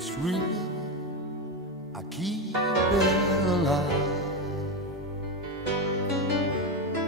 it's real, I keep it alive.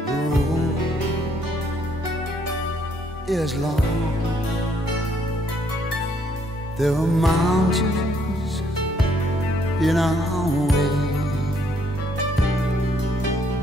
Oh, the road is long. There are mountains in our way,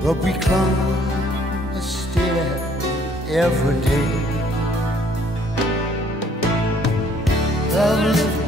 but we climb a stair every day. Love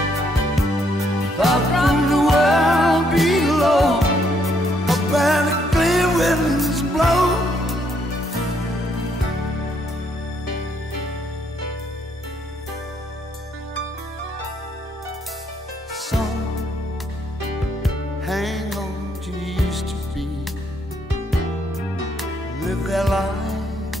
their lives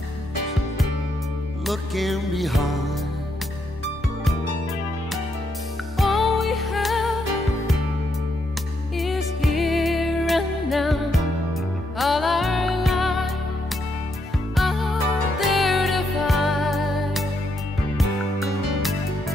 looking behind. All we have is here and now. All our lives there to find.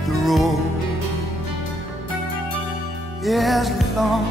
The road is long.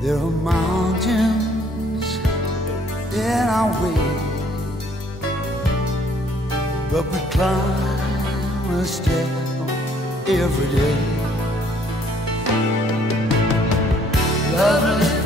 There are mountains in our way, but we climb a step every day. Love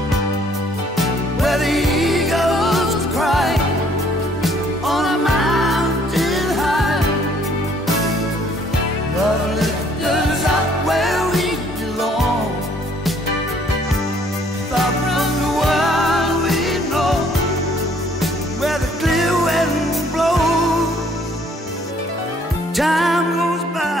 Time goes by,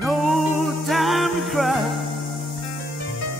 no time to cry.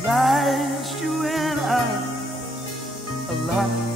Life's you and I alive. Day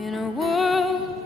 In a world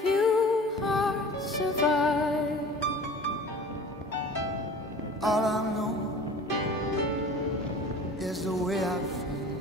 few hearts survive. All I know is the way I feel.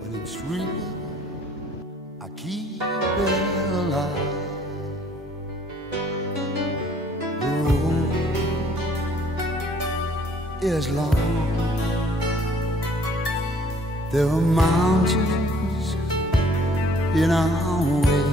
When it's real, I keep it alive. The road is long. There are mountains in our way,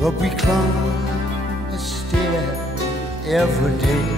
but we climb a stair every day.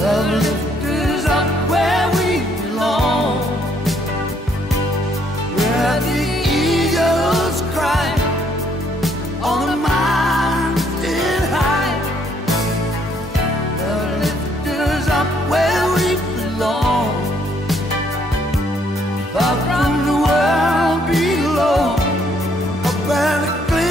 Love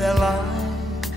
their lives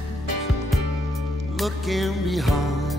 looking behind.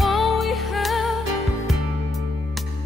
All we have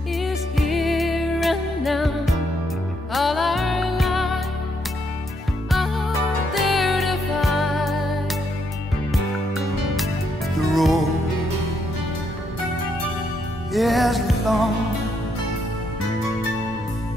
is here and now. All our lives there to find. The road is long.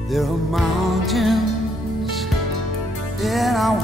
There are mountains.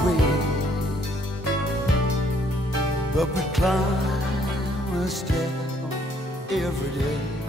way, but we climb a step every day.